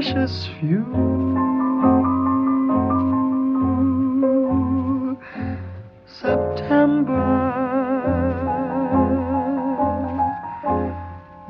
precious few. September,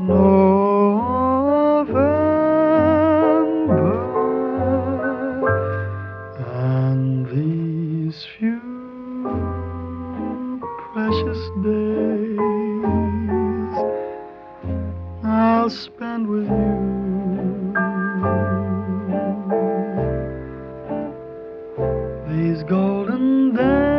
November, and these few precious days I'll spend with you.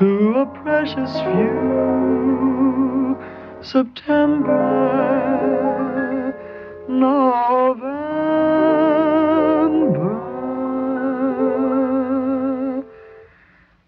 To a precious few. September, November,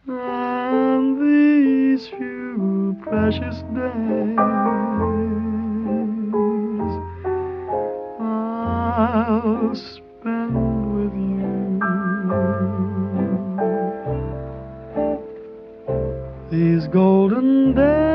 and these few precious golden days